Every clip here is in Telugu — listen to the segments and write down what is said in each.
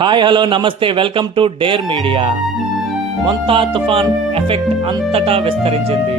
హాయ్ హలో నమస్తే welcome to Dare Media. Montha తుఫాన్ ఎఫెక్ట్ అంతటా విస్తరించింది.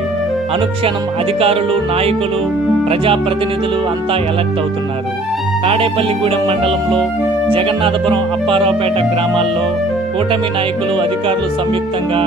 అనుక్షణం అధికారులు నాయకులు ప్రజాప్రతినిధులు అంతా ఎలర్ట్ అవుతున్నారు. తాడేపల్లిగూడెం మండలంలో జగన్నాథపురం అప్పారావుపేట గ్రామాల్లో కూటమి నాయకులు అధికారులు సంయుక్తంగా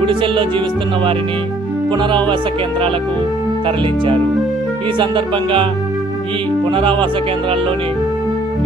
గుడిసెల్లో జీవిస్తున్న వారిని పునరావాస కేంద్రాలకు తరలించారు. ఈ సందర్భంగా ఈ పునరావాస కేంద్రాల్లోని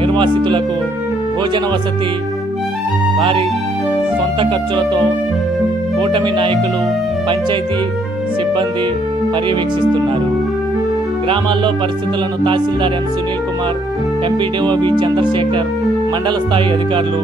నిర్వాసితులకు భోజన వసతి వారి సొంత ఖర్చులతో కూటమి నాయకులు పంచాయతీ సిబ్బంది పర్యవేక్షిస్తున్నారు. గ్రామాల్లో పరిస్థితులను తహసీల్దార్ M. Sunil Kumar MPDO V. Chandrasekhar మండల స్థాయి అధికారులు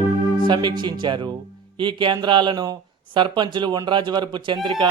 సమీక్షించారు. ఈ కేంద్రాలను సర్పంచులు వనరాజవరపు చంద్రిక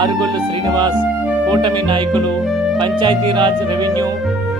ఆరుగుళ్ళు శ్రీనివాస్ కూటమి నాయకులు పంచాయతీరాజ్ రెవెన్యూ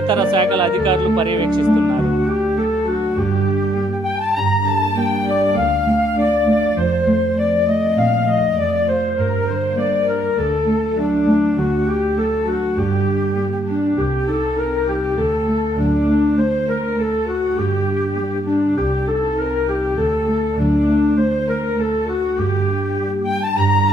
ఇతర శాఖల అధికారులు పర్యవేక్షిస్తున్నారు.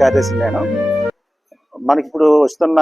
కార్యదర్శి నేను మనకి ఇప్పుడు వస్తున్న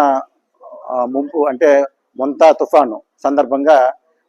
ముంపు అంటే ముంతా తుఫాను సందర్భంగా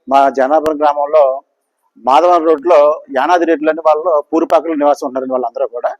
మా జనాపురం గ్రామంలో మాధవరం రోడ్లో యానాది రెడ్లు అని వాళ్ళు పూర్వపాకులు నివాసం ఉన్నారని వాళ్ళందరూ కూడా.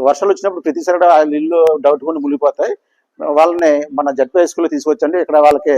వర్షాలు వచ్చినప్పుడు ప్రతిసారి కూడా వాళ్ళ ఇల్లు డౌట్ కొని మునిగిపోతాయి. వాళ్ళని మన జడ్పీ స్కూల్లో తీసుకొచ్చండి. ఇక్కడ వాళ్ళకి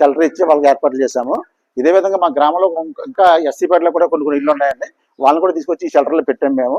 షెల్టర్ ఇచ్చి వాళ్ళకి ఏర్పాట్లు చేశాము. ఇదే విధంగా మా గ్రామంలో ఇంకా ఎస్సీపేటలో కూడా కొన్ని కొన్ని ఇల్లు ఉన్నాయండి. వాళ్ళని కూడా తీసుకొచ్చి ఈ షెల్టర్లో పెట్టాము మేము.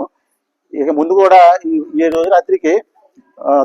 ఇక ముందు కూడా ఈ- రోజు రాత్రికి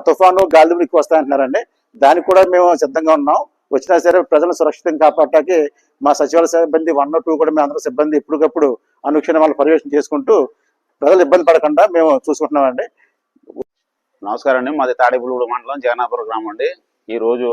తుఫాను గాలిదులు ఎక్కువ వస్తాయంటున్నారండి. దానికి కూడా మేము సిద్ధంగా ఉన్నాం. వచ్చినా సరే ప్రజలను సురక్షితంగా కాపాడటానికి మా సచివాలయ సిబ్బంది వన్ టూ కూడా మేము అందరూ సిబ్బంది ఎప్పటికప్పుడు అనుక్షణం వాళ్ళు పర్యవేక్షణ చేసుకుంటూ ప్రజలు ఇబ్బంది పడకుండా మేము చూసుకుంటున్నామండి. నమస్కారం అండి. మాది తాడేపులూడు మండలం జగన్నాపురం గ్రామం అండి. ఈరోజు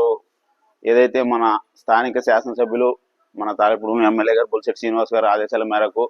ఏదైతే మన స్థానిక శాసనసభ్యులు మన తాడేపుడు ఎమ్మెల్యే గారు బొలిశెట్టి శ్రీనివాస్ గారి ఆదేశాల మేరకు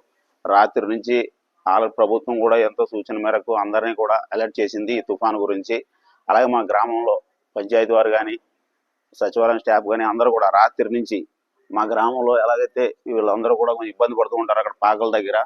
రాత్రి నుంచి వాళ్ళ ప్రభుత్వం కూడా ఎంతో సూచన మేరకు అందరినీ కూడా అలర్ట్ చేసింది ఈ తుఫాను గురించి. అలాగే మా గ్రామంలో పంచాయతీ వారు కానీ సచివాలయం స్టాఫ్ కానీ అందరూ కూడా రాత్రి నుంచి మా గ్రామంలో ఎలాగైతే వీళ్ళందరూ కూడా కొంచెం ఇబ్బంది పడుతూ ఉంటారు అక్కడ పాకల దగ్గర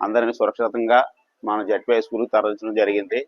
అందరినీ సురక్షితంగా మన జడ్పీ స్కూల్కి తరలించడం జరిగింది.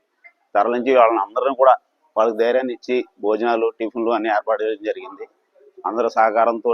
తరలించి వాళ్ళని అందరిని కూడా వాళ్ళకి ధైర్యాన్ని ఇచ్చి భోజనాలు టిఫిన్లు అన్ని ఏర్పాటు చేయడం జరిగింది. అందరి సహకారంతో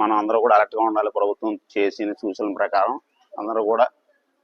మనం అందరూ కూడా అలర్ట్గా ఉండాలి ప్రభుత్వం చేసిన సూచనల ప్రకారం అందరూ కూడా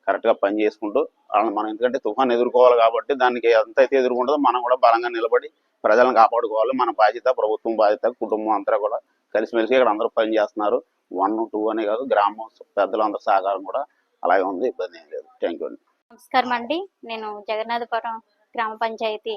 కరెక్ట్గా పని చేసుకుంటూ వాళ్ళని మనం ఎందుకంటే తుఫాన్ ఎదుర్కోవాలి కాబట్టి దానికి ఎంత అయితే ఎదుర్కొంటుందో మనం కూడా బలంగా నిలబడి ప్రజలను కాపాడుకోవాలి. మన బాధ్యత ప్రభుత్వం బాధ్యత కుటుంబం అంతా కూడా కలిసిమెలిసి ఇక్కడ అందరూ పని చేస్తున్నారు. వన్ టూ అనే కాదు గ్రామం పెద్దలందరూ సహకారం కూడా అలాగే ఉంది. ఇబ్బంది ఏం లేదు. థ్యాంక్ యూ అండి. నమస్కారం అండి. నేను జగన్నాథపురం గ్రామ పంచాయతీ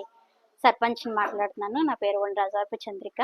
సర్పంచ్ని మాట్లాడుతున్నాను. నా పేరు వండరాజాపు చంద్రిక.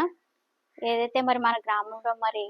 ఏదైతే మరి మన గ్రామంలో మరి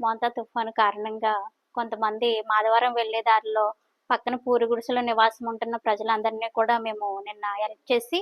మోంతా తుఫాను కారణంగా కొంతమంది మాధవరం వెళ్ళే దారిలో పక్కన పూరి గుడిసెలో నివాసం ఉంటున్న ప్రజలందరినీ కూడా మేము నిన్న హెల్ప్ చేసి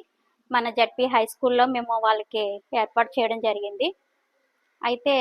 మన జడ్పీ హై స్కూల్లో మేము వాళ్ళకి ఏర్పాటు చేయడం జరిగింది. అయితే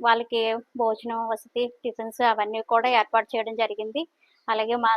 వాళ్ళకి భోజనం వసతి టిఫిన్స్ అవన్నీ కూడా ఏర్పాటు చేయడం జరిగింది. అలాగే మా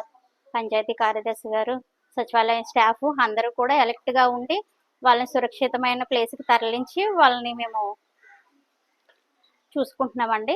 పంచాయతీ కార్యదర్శి గారు సచివాలయం స్టాఫ్ అందరూ కూడా ఎలక్ట్గా ఉండి వాళ్ళని సురక్షితమైన ప్లేస్కి తరలించి వాళ్ళని మేము చూసుకుంటున్నామండి.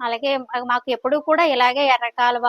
అలాగే మాకు ఎప్పుడూ కూడా ఇలాగే ఎర్రకాలువ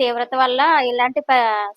తీవ్రత వల్ల ఇలాంటి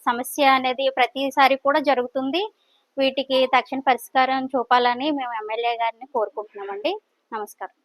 సమస్య అనేది ప్రతిసారి కూడా జరుగుతుంది. వీటికి తక్షణ పరిష్కారం చూపాలని మేము ఎమ్మెల్యే గారిని కోరుకుంటున్నామండి. నమస్కారం.